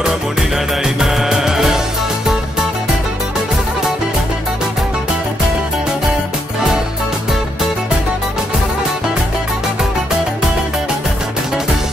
μωρό μου νίνα να είναι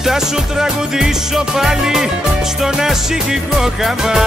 Θα σου τραγουδήσω πάλι στον ασυχικό χαβά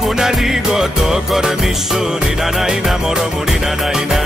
Κούνα λίγο το κορμί σου, νίνα να είναι μωρό μου, νίνα να είναι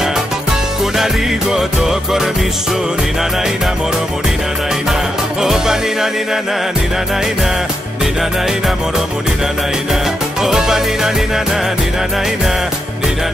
Κούνα λίγο το κορμί σου, νίνα να είναι μωρό μου, νίνα να είναι Όπα νίνα νίνα να νίνα να είναι Νίνα να είναι μωρό μου, νίνα να είναι Όπα νίνα νίνα να νίνα να είναι Νίνα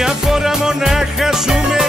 Μια φορά μονάχα ζούμε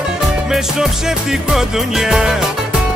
με στο ψεύτικο δουνιά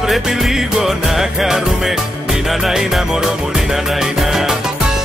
Πρέπει λίγο να χαρούμε Νίνα να είναι μωρό μου νίνα να είναι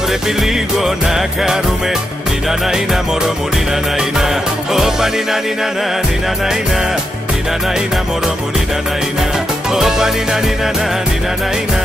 Πρέπει λίγο να χαρούμε Νίνα να είναι μωρό μου νίνα να είναι Όπα νίνα νίνα να νίνα να είναι Νίνα να είναι μωρό μου νίνα να είναι Όπα νίνα νίνα να νίνα να είναι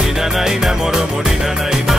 Νίνα να είναι μωρό μου νίνα να είναι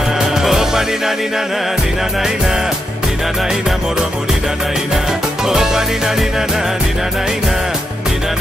Όπα νίνα νίνα να νίνα να είναι Νίνα να είναι μωρό μου νίνα να είναι Όπα νίνα νίνα να νίνα να είναι Νίνα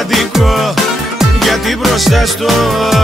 αντικό Γιατί μπροστά στο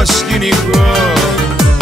σκηνικό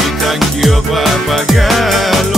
Ήταν κι ο παπαγάλος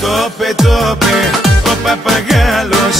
Το πε, το πε, ο παπαγάλος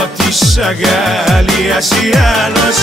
Ότι σ' αγαλίασε άλλος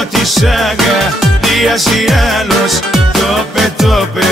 Ότι σ' αγαλίασε άλλος. Το πε, το πε,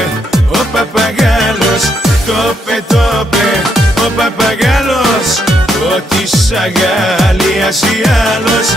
ο παπαγάλος Το πε, το πε, ο παπαγάλος Ότι σ' αγαλίασε άλλος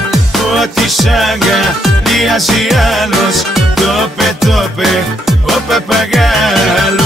Ότι σ' αγαλίασε άλλος. Το πε, το πε, ο παπαγάλος.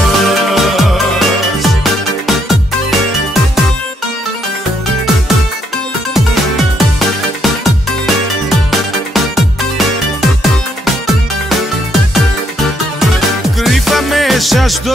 Κρύφα μέσα στο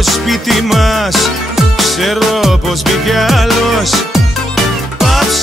σπίτι μας Ξέρω πως μπήκε άλλος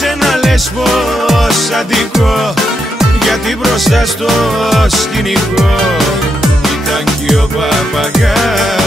Πάψε να λες πως αντικό Γιατί μπροστά στο σκηνικό Ήταν κι ο παπαγάλος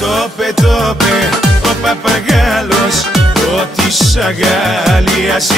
Το πε, το πε, ο παπαγάλος Ότι σ' αγαλίασε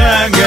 Ότι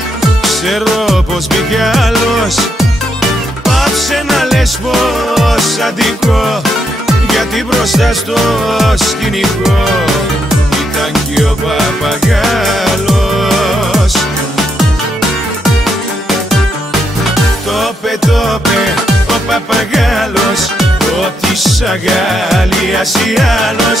άλλος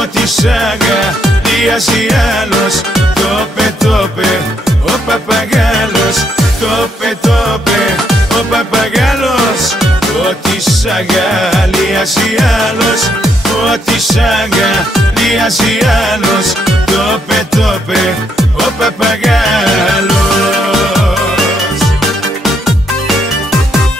Ότι σ' αγαλίασε άλλος Το πε, το πε, ο παπαγάλος Το πε, το πε, ο παπαγάλος Ότι σ' αγαλίασε άλλος Ότι σ' αγαλίασε άλλος Το πε, το πε, ο παπαγάλος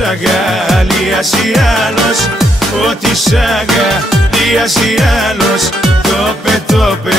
σ' αγαλίασε άλλος Ότι σ' αγαλίασε άλλος Το πε, το πε,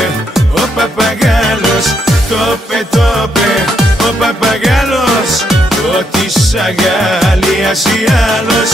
ο παπαγάλος Το πε, το πε, ο παπαγάλος. Ότι σ' αγαλίασε άλλος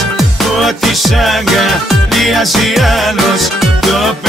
Ότι σ' αγαλίασε άλλος Το πε,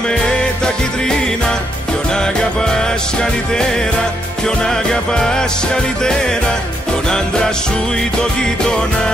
το πε, ο παπαγάλος αγαπάς καλύτερα Ποιον αγαπάς καλύτερα Τον άντρα σου ή το γείτονα.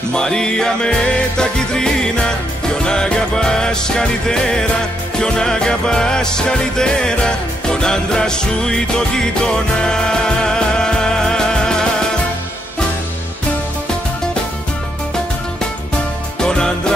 Μαρία με τα κιτρίνα Ποιον αγαπάς καλύτερα Ποιον αγαπάς καλύτερα Τον άντρα σου ή το γείτονα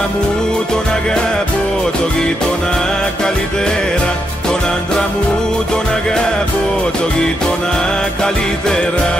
άντρα μου τον αγαπώ το γείτονα καλύτερα. Τον άντρα μου τον αγαπώ το γείτονα καλύτερα.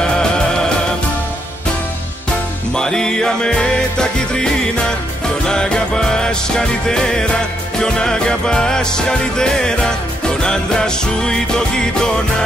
Μαρία με τα κιτρίνα Ποιον αγαπάς καλύτερα Ποιον αγαπάς καλύτερα. Τον άντρα σου ή το γείτονα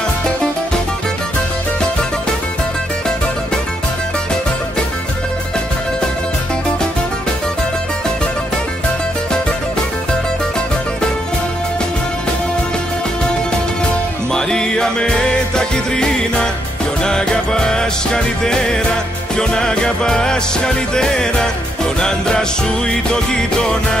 με τα κιτρίνα Ποιον αγαπάς καλύτερα Ποιον αγαπάς καλύτερα Τον άντρα σου ή το γείτονα.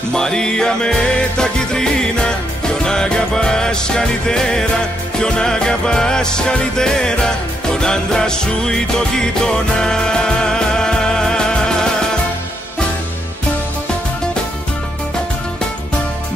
Μαρία με τα κιτρίνα Ποιον αγαπάς καλύτερα Ποιον αγαπάς καλύτερα Τον άντρα σου ή το γείτονα.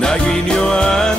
Να γίνει ο άντρας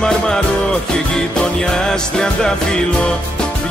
μαρμαρό και γειτονιάς τριανταφύλλο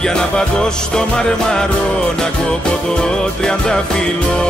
για να πατώ στο μαρμαρό να κόβω το τριανταφύλλο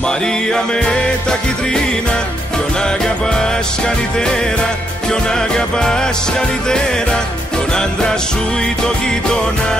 Μαρία με τα κιτρίνα ποιον αγαπάς καλύτερα ποιον αγαπάς καλύτερα τον άντρα σου ή το γείτονα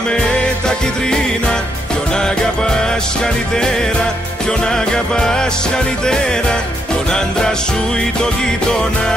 με τα κιτρίνα Ποιον αγαπάς καλύτερα Ποιον αγαπάς καλύτερα Τον άντρα σου ή το γείτονα.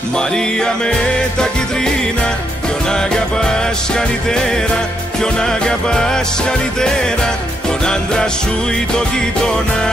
Μαρία με τα κιτρίνα Ποιον αγαπάς καλύτερα Ποιον αγαπάς καλύτερα Τον άντρα σου ή το γείτονα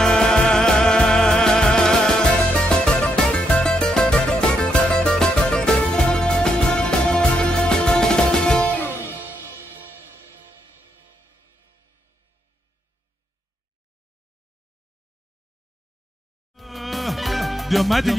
Δυο μάτια,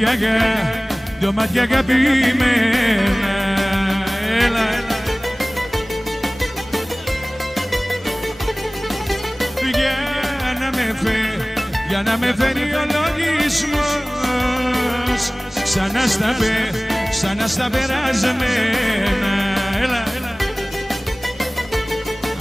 δυο μάτια αγαπημένα Έλα, Για να με φέρει, για να με φέρει ο λογισμός. Σαν να στα, πε, σαν να στα περασμένα Έλα, έλα.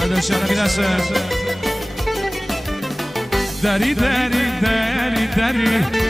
Άντε, σιωνα, σας Ταρι, ταρι, ταρι, ταρι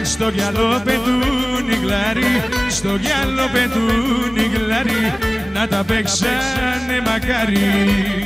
Στο γυαλό πετούν οι γλάρι Στο γυαλό πετούν οι γλάρι Να τα παίξανε μακάρι.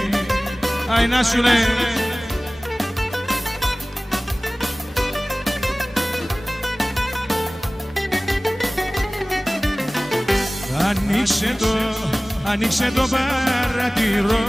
Αϊ, να σου λέει Ανοίξε το, ανοίξε το παρατηρώ.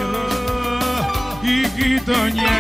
Η γειτονιά,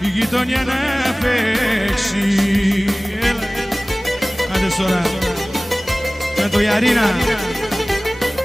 η γειτονιά να παίξει. Έλα, άντε τώρα, με το Ιαρίνα.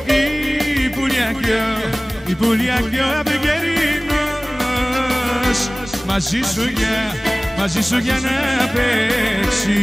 Η πουλιακιό, η πουλιακιό Αυγερίνος Μαζί σου για, μαζί σου για να παίξει.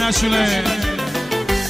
Να σου λέει.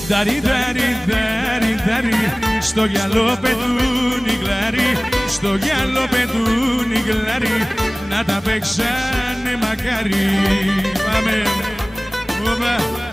Δαρι, δαρι, δαρι, δαρι Στο γυαλό πετούν οι γλάρι Στο γυαλό πετούν οι γλάρι Να τα παίξανε μακάρι. Πάμε. Οπα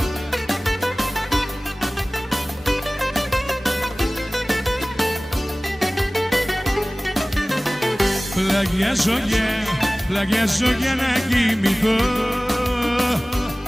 Πλαγιάζω για, πλαγιάζω για να κοιμηθώ.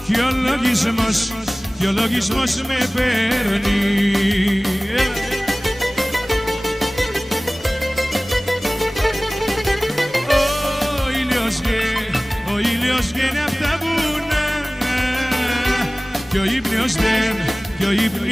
Κι ο λογισμός και ο λογισμός με παίρνει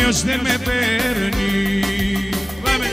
και ο ύπνιος δεν με παίρνει. Πάμε!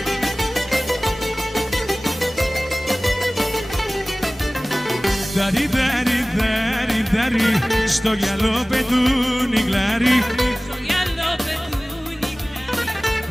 Δαρι, δαρι, δαρι, δαρι στο γυαλό πετούν οι γλάρι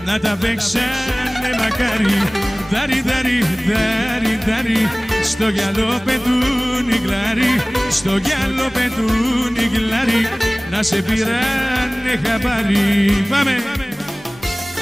να τα παίξανε μακάρι. Δάρι, δάρι, δάρι, δάρι Στο γυαλό πετούν οι γλάρι Στο γυαλό πετούν οι γλάρι Να σε πήρανε χαμπάρι Πάμε!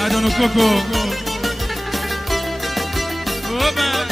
Άντωνο Κόκο Όπα!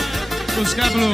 Το σκάπλο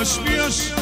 Ποιος, ποιος,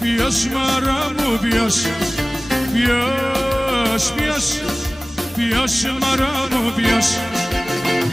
ποιος μωρό μου ποιος Ποιος, ποιος, ποιος μωρό μου ποιος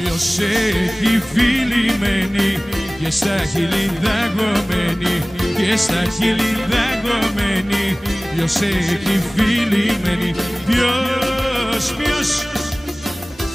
Ποιος έχει φιλημένη και στα χείλη δαγωμένη και στα χείλη δαγωμένη Ποιος έχει φιλημένη Ποιος, ποιος.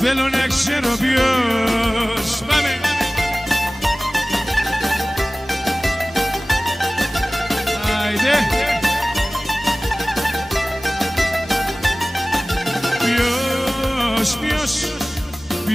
Θέλω να ξέρω ποιος. Πάμε!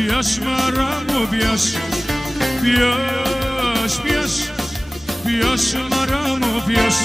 Ποιος μωρό μου ποιος Ποιος, ποιος, ποιος μωρό μου ποιος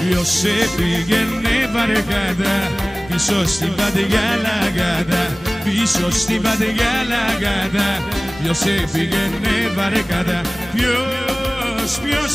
Ποιος σε πήγαινε βαρεγάδα πίσω στην παντιά λαγάδα. Πίσω στην παντιά λαγάδα. Ποιος σε πήγαινε βαρεγάδα Ποιος, ποιος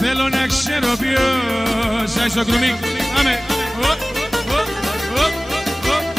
θέλω να ξέρω ποιος. Άι στο κρούμι, πάμε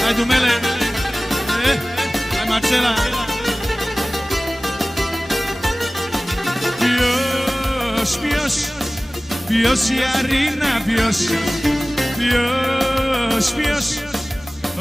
Άι του μέλε Άι Μαρτσέλα Ποιος, ποιος Ποιος η Αρίνα, ποιος Ποιος, ποιος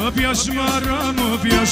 Ο ποιος μωρό μου, ποιος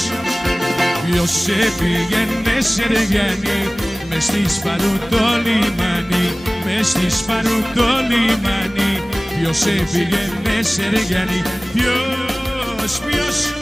Ποιος σε πήγαινε σε ρεγιάνι Μες στη Σπαρού το λιμάνι Μες στη Σπαρού το λιμάνι Ποιος σε πήγαινε σε ρεγιάνι Ποιος, ποιος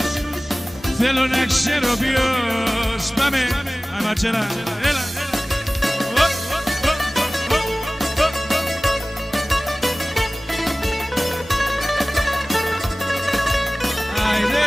Θέλω να ξέρω ποιος. Πάμε, αματσέρα, έλα. Άιντε.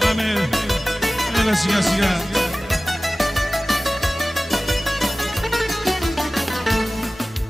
Πάμε, έλα σιγά σιγά.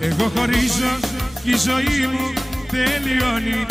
Εγώ χωρίζω και η ζωή μου τελειώνει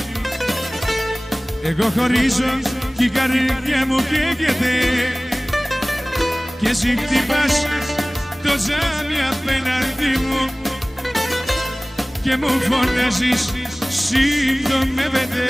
Εγώ χωρίζω και η καρδιά μου καίγεται Και εσύ χτυπάς το ζάμι απέναντι μου Και μου φωνάζεις συντομεύεται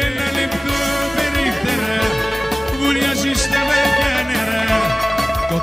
Ένα λεπτό περίπτερα βουλιάζεις τα βέλια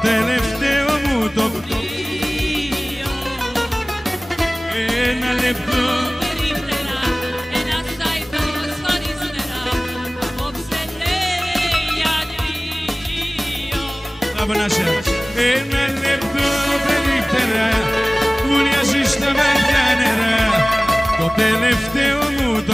τελευταίο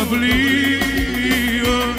μου το πλοίο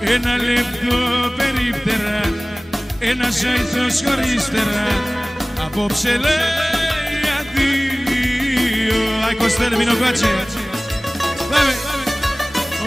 Ένα λεπτό περίπτερα Ένα ζάιθος χωρίς τερά Απόψε λέει αδείο. Ai Costello Mino Guacce Πάμε.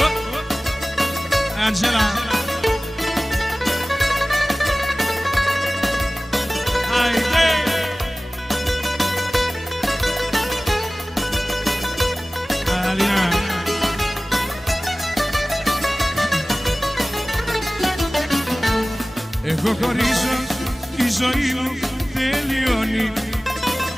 Ω,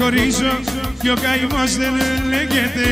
Εγώ χωρίζω και ο καημός δεν λέγεται.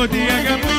Ότι αγαπώ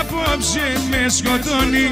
απόψε με σκοτώνει.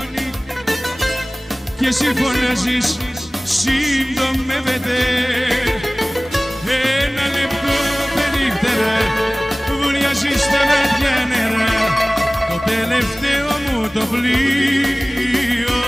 Και εσύ φωνάζεις συντομεύεται. Ένα λεπτό περίπτερα βουλιάζει στα βαθιά νερά. Το τελευταίο μου το πλοίο.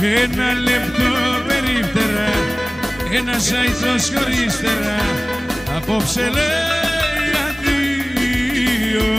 Ένα λεπτό περίπτερα ένα ζάιθος χωρίς τερά απόψε λέει αδείο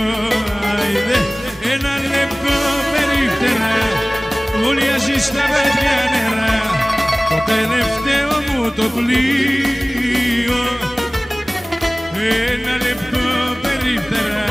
Άιντε. Ένα λεπτό περίπτερα βουλιάζει στα βαθιά νερά το τελευταίο μου το πλοίο ένα λεπτό περίπτερα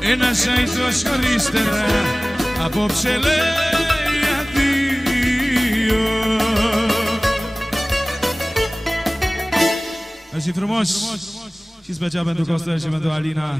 ένα σάιθος χωρίς τερά απόψε λέει Așa frumos. Și special pentru Costel și pentru Alina.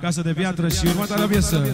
Casă de piatră și următoarea piesă.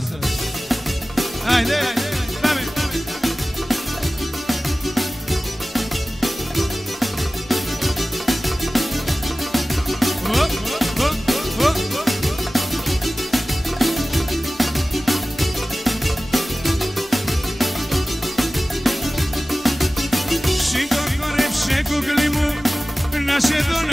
Haide,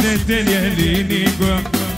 Συμφθέτε ελληνικό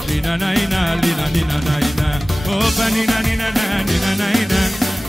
Νίνα να είναι λίνα νίνα να είναι Όπα νίνα νίνα να νίνα να είναι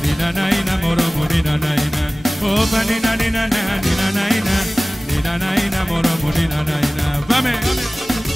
Νίνα να είναι μωρό μου νίνα να είναι Όπα νίνα νίνα να νίνα να είναι Νίνα να είναι μωρό μου νίνα να είναι Πάμε!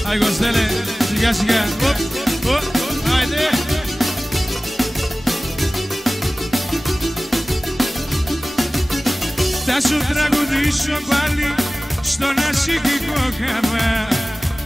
Άι Κωστέλε, σιγά σιγά Οπ,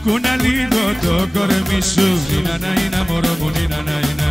Κούνα λίγο το κορμί σου Νίνα να είναι μωρό μου νίνα να είναι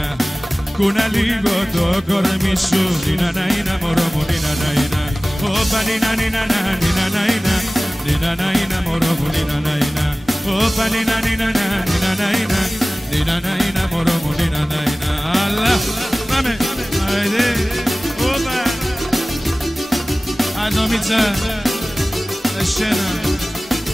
Κούνα λίγο το κορμί σου Νίνα να είναι μωρό μου νίνα να είναι Όπα νίνα νίνα να νίνα να είναι Νίνα να είναι μωρό μου νίνα να είναι Όπα νίνα νίνα να νίνα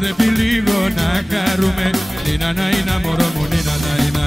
Πρέπει λίγο να χαρούμε Νίνα να είναι μωρό μου, νίνα να είναι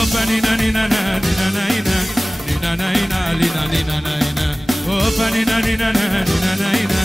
Όπα νίνα νίνα να νίνα να είναι Νίνα να είναι αλίνα νίνα να είναι Όπα νίνα νίνα να νίνα να είναι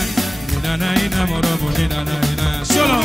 Νίνα να είναι μωρό μου, νίνα να είναι Solo,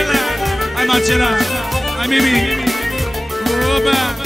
έλα Ai Marcela, ai Mimi. Opa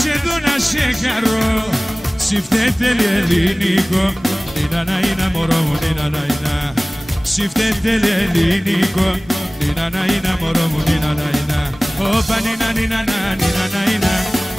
σε δω να σε χαρώ Συμφθέτε ελληνικό μου, νίνα να είναι. Σιφτέτε ελληνικό, νίνα να είναι μωρό μου, νίνα να είναι. Όπα νίνα νίνα να, νίνα να είναι.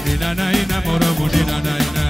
Νίνα να είναι μωρό μου, νίνα να είναι.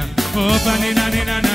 Όπα νίνα νίνα να, νίνα να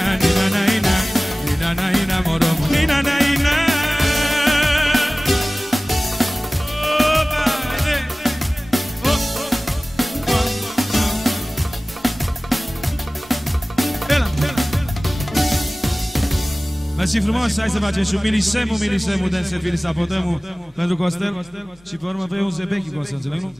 și frumos, hai să facem și un milisemu, milisemu, dense, fili, sapotemu, pentru Costel. Și pe urmă vrei un zebechi, Costel, înțeleg, nu?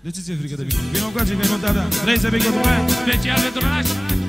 De ce ți-e frică de bicul? Vino încoace, că e contat, da. Vrei zebechi pentru mine? Special pentru naș?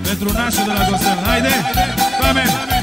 Pentru nașul de la Costel. Haide! Fame! Fame!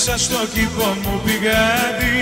Άνοιξα στο κήπο μου πηγάδι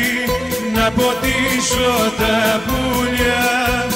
να ποτίσω τα πουλιά.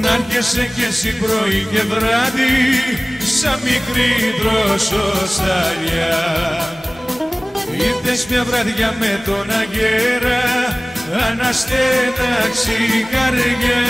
Να έρχεσαι κι εσύ πρωί και βράδυ σαν μικρή δροσοσταλιά. Ήρθες μια βραδιά με τον αγέρα αναστέναξη η καρδιά.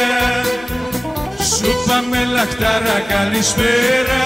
Σου πάμε λαχτάρα καλησπέρα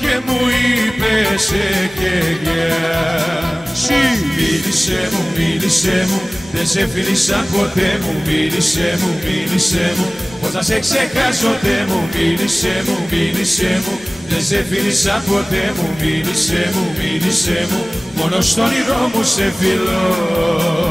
και μου είπες εκεγιά Συ μίλησέ μου, μίλησέ μου. Δεν σε φίλησα ποτέ μου Μίλησέ μου, μίλησέ μου. Πως να σε ξεχάσω τε μου Μίλησέ μου, μίλησέ μου. Δεν σε φίλησα ποτέ μου Μίλησέ μου, μίλησέ μου. Μόνο στον όνειρό μου σε φιλώ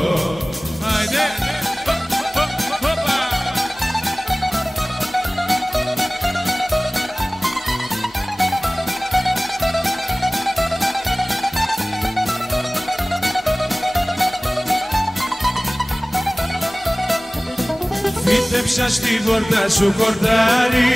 Φύτεψα στην πόρτα σου κορτάρι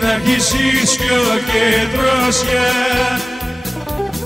να αρχίσεις πιο και δρόσια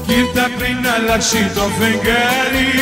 κι ήρθα πριν αλλάξει το φεγγάρι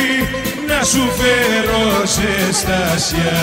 να σου φέρω σε στάσια.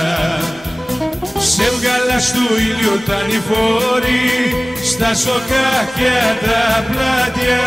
Σε βγάλα στου ήλιου τα νηφόρη στα σοκάκια τα πλάτια.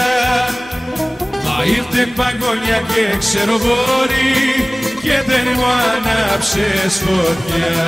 Μα ήρθε παγωνιά και ξεροβόρη και δεν μου ανάψες φωτιά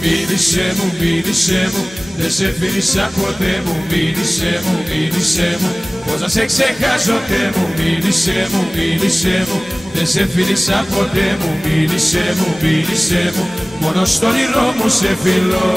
Μίλησέ μου, μίλησέ μου, δεν σε φίλησα ποτέ μου Μίλησέ μου, μίλησέ μου, πως να σε ξεχάσω τε μου Μίλησέ μου, μίλησέ μου, δεν σε φίλησα ποτέ μου Μίλησέ μου, μίλησέ μου, μόνο στον όνειρό μου σε φιλώ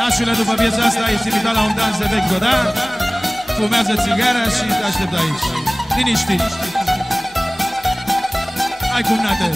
Nașule, după piesa asta ești invitat la un dans de vechi, da? Fumează țigara și te aștept aici. Liniștit. Hai cum nate.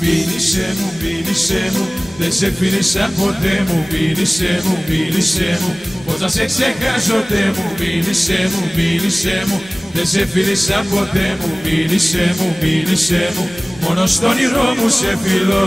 Μίλησέ μου, μίλησέ μου, δεν σε φίλησα ποτέ μου Μίλησέ μου, μίλησέ μου, πως να σε ξεχάσω τε μου Μίλησέ μου, μίλησέ μου, δεν σε φίλησα ποτέ μου Μίλησέ μου, μίλησέ μου, μόνο στον όνειρό μου σε φιλώ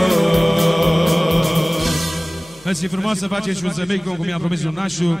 Mersi frumos să faceți și un zăbec cum mi-a promis un nașu.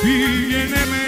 Πήγαινε με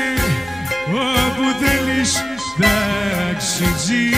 όπου θέλεις ταξιτζή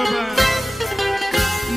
Οπα.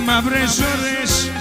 Μαύρες ώρες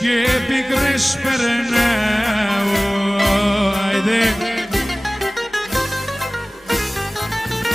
και πικρές περνάω. Άιντε.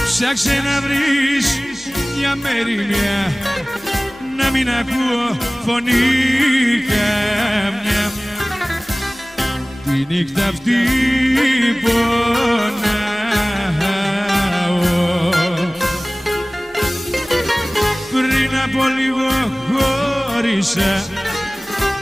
Ψάξε να βρεις μια μέρημια να μην ακούω φωνή καμιά τη νύχτα αυτή πονάω. Πριν από λίγο χώρισα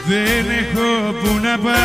δεν έχω που να πάω.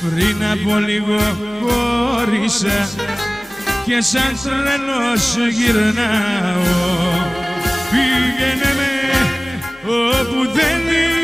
Πριν από λίγο χώρισα και σαν τρελός γυρνάω. Πήγαινε με όπου θέλεις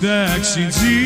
ταξιτζί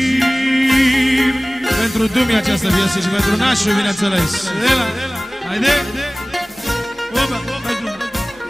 Πέτρου του μια τσάστα βιάσεις Πέτρου να σου μην ατσαλάεις Έλα, έλα, αιδε Όπα, Πέτρου,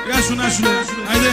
γεια σου να σου. Αιδε,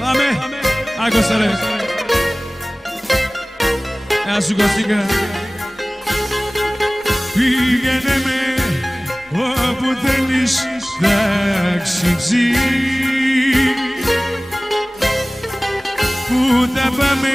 πάμε. Άκωστα ρε. Γεια σου Κωστίκα Γεια σου Κωστίκα. Ταξιτζή Πού τα πάμε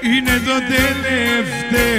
είναι το τελευταίο.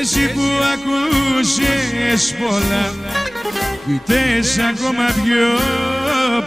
Εσύ που ακούσες πολλά Κοιτές ακόμα πιο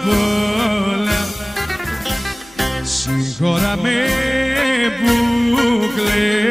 πολλά. Συγχώρα με που κλαίω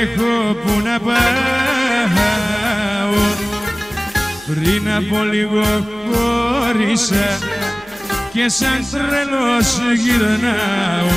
έχω που να πάω. Πριν από λίγο χώρισα και σαν τρελός γυρνάω.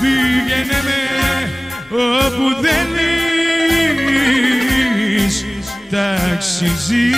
Πήγαινε με όπου δεν είσαι ταξιζή.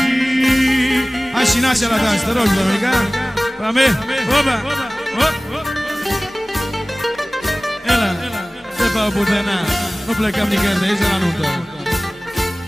Ας συνάσαι αλλά τα αστερόλυτα μερικά. Πάμε, όπα. Έλα, δεν πάω πουθενά No plecăm nicăieri de aici de la nuntă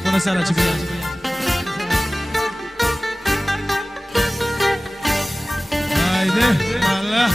Bună seara, Ciprian Haide, ala,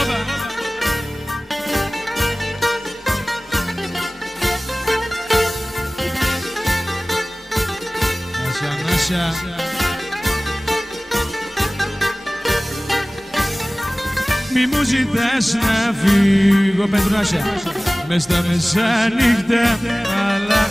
opa Așa, așa Μη μου ζητάς να φύγω Πετράσια Μες στα μεσάνυχτα Αλλά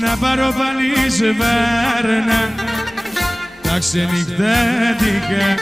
Να πάρω πάλι σε βάρνα Τα ξενυχτάτικα.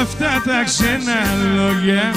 Αυτά τα ξένα λόγια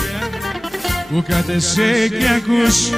Που κατεσέ κι ακούς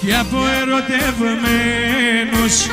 κι από ερωτευμένους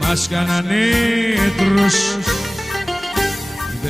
μας κάνανε τρους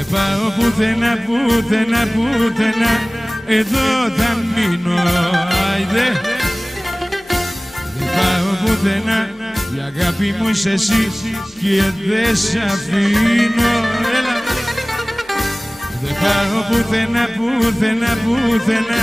Δεν πάω πουθενά, πουθενά, πουθενά. Εδώ θα μείνω Άιδε. Δεν πάω πουθενά η αγάπη μου είσαι εσύ και δεν σ' αφήνω. Έλα. Δεν πάω πουθενά, πουθενά, πουθενά.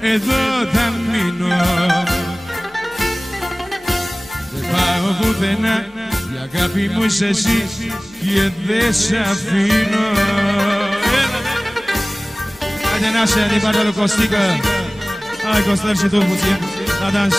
Εδώ θα μείνω. Πάω πουθενά Η αγάπη μου είσαι εσύ και δεν σ' αφήνω. Άντε να σε αντίπαρτα Κωστίκα. Ai, Costel și tu puțin la dans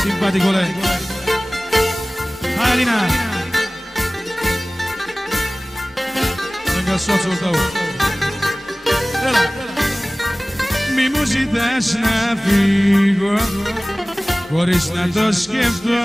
Simpaticule Hai, Alina Lângă soțul tău Ăla Μη μου ζητάς να φύγω χωρίς να το σκεφτώ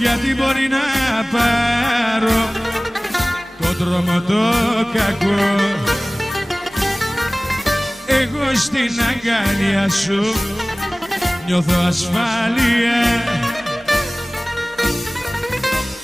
γιατί μπορεί να πάρω το δρόμο το κακό. Εγώ στην αγκάλια σου νιώθω ασφάλεια.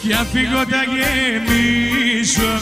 Κι αν φύγω τα γεμίσω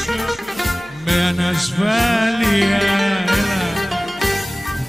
με ανασφάλεια. Έλα.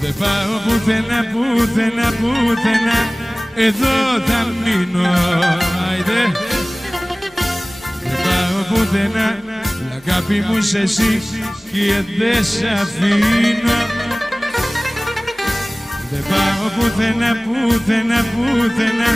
Δεν πάω πουθενά, πουθενά, πουθενά. Εδώ θα μείνω Άιντε Δεν πάω πουθενά Η αγάπη μου είσαι εσύ Και δεν σ' αφήνω. Δεν πάω πουθενά, πουθενά, πουθενά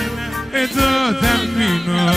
Εδώ θα μείνω.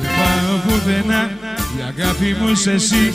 Δεν πάω πουθενά Η αγάπη μου είσαι εσύ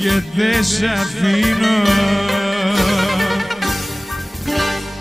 και δεν σ' αφήνω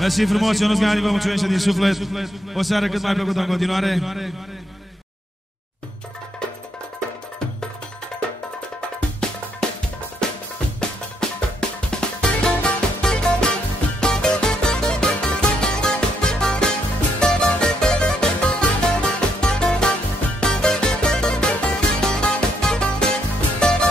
Mersi frumos, Ionuț Gani, vă mulțumesc din suflet. O seară cât mai plăcută în continuare.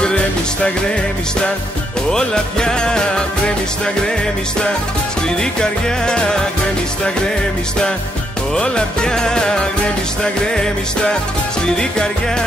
Γκρέμιστα, γκρέμιστα, όλα πια γκρέμιστα, γκρέμιστα Σκληρή καρδιά, γκρέμιστα, γκρέμιστα Όλα πια γκρέμιστα, γκρέμιστα Σκληρή καρδιά.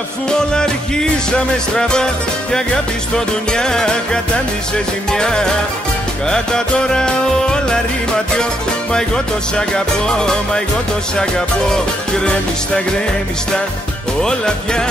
Αφού όλα αρχίσαμε στραβά και αγάπης στο δουνιά κατάντησε ζημιά Κατά τώρα όλα ρήματιο Μα εγώ το σ' αγαπώ, μα εγώ το σ' αγαπώ Γκρέμιστα, γκρέμιστα, όλα πια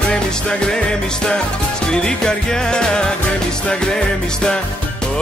Γκρέμιστα, γκρέμιστα, σκληρή καρδιά Γκρέμιστα, γκρέμιστα,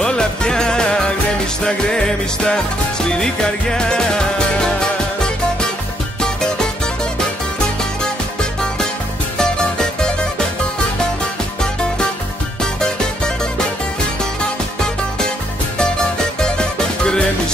όλα πια Γκρέμιστα, γκρέμιστα, σκληρή καρδιά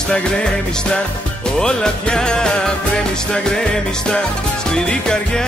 γκρέμιστα, γκρέμιστα Όλα πια γκρέμιστα, γκρέμιστα. Σκληρή καρδιά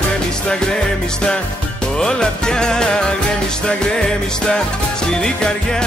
γκρέμιστα, γκρέμιστα. Όλα πια γκρέμιστα, γκρέμιστα. Σκληρή καρδιά.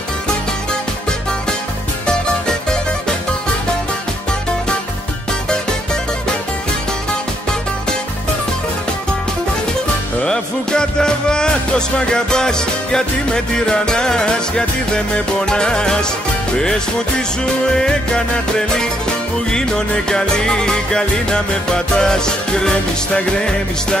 Αφού κατά βάθος μ' αγαπάς Γιατί με τυραννάς, γιατί δεν με πονάς. Πες μου τι σου έκανα τρελή Που γίνωνε καλή, καλή να με πατάς. Γκρέμιστα, γκρέμιστα,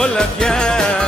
όλα πια.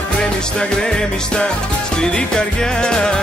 Γκρέμιστα, γκρέμιστα, σκληρή καρδιά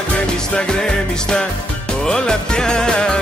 Γκρέμιστα, γκρέμιστα, όλα πια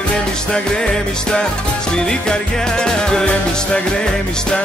Γκρέμιστα, γκρέμιστα, σκληρή καρδιά Γκρέμιστα, γκρέμιστα,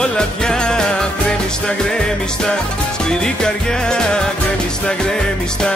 όλα πια Γκρέμιστα, γκρέμιστα, σκληρή καρδιά Γκρέμιστα, γκρέμιστα,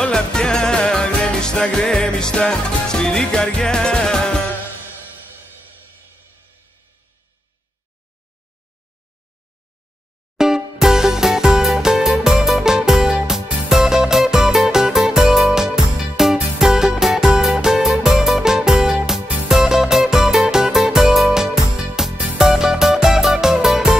όλα πια Γκρέμιστα, γκρέμιστα, σκληρή καρδιά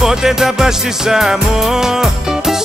Πότε τα πας στη Σάμο;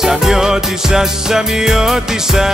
Σαμιώτησα, σαμιώτησα.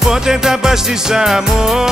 Πότε τα πας στη Σάμο;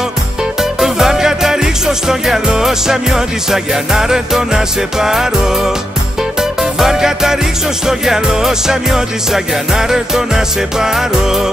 Βάρκα τα ρίξω στο γυαλό Σαμιώτησα για να έρθω να σε πάρω. Βάρκα τα ρίξω στο γυαλό Σαμιώτησα για να έρθω να σε πάρω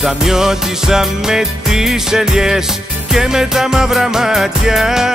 Σαμιώτησα με τις ελιές και με τα μαύρα μάτια.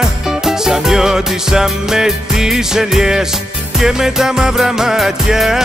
Σαμιώτησα με τις ελιές και με τα μαύρα μάτια.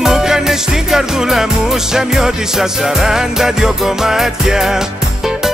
Μου κάνες την καρδούλα μου Σαμιώτησα σαράντα δυο κομμάτια.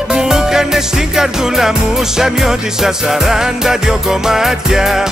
Μου κάνες την καρδούλα μου Σαμιώτησα σαράντα δυο κομμάτια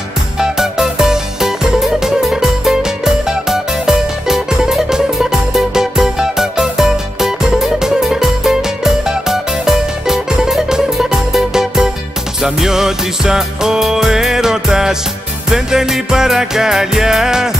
Σαμιώτησα ο έρωτας δεν τελεί παρακαλιά.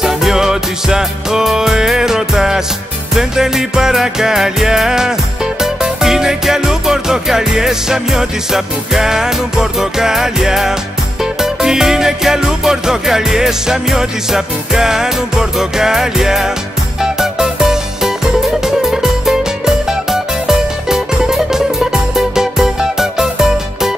Σαμιώτησα ο έρωτας δεν τελεί παρακαλιά. Είναι κι αλλού πορτοκαλιές Σαμιώτησα που κάνουν πορτοκάλια Είναι κι αλλού πορτοκαλιές Σαμιώτησα που κάνουν πορτοκάλια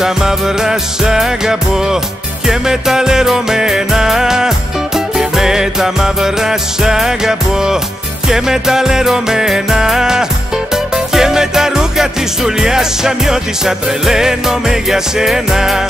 με τα μαύρα σ' αγαπώ και με τα λερωμένα. Και με τα μαύρα σ' αγαπώ και με τα λερωμένα. Και με τα ρούχα της δουλειάς Σαμιώτησα τρελαίνομαι για σένα.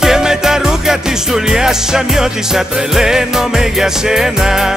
Και με τα ρούχα της δουλειάς Σαμιώτησα τρελαίνομαι για σένα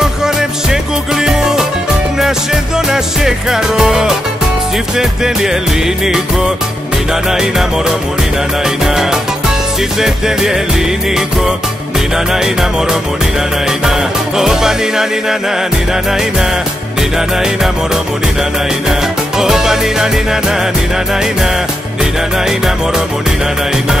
Σιφτετέλει ελληνικό Νίνα να είναι μωρό μου νίνα να είναι Όπα νίνα νίνα να νίνα να είναι Νίνα να είναι μωρό μου νίνα να είναι Όπα νίνα νίνα να νίνα να είναι Νίνα να είναι μωρό μου νίνα να είναι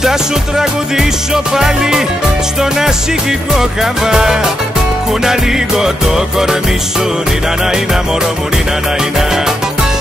Θα σου τραγουδήσω πάλι στον ασυγικό χαβά Κούνα λίγο το κορμί σου, νίνα να είναι μωρό μου, νίνα να είναι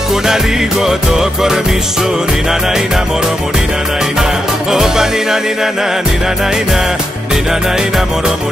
Κούνα λίγο το κορμί σου, νίνα να είναι μωρό μου, νίνα να είναι Όπα νίνα νίνα να νίνα να είναι Νίνα να είναι μωρό μου,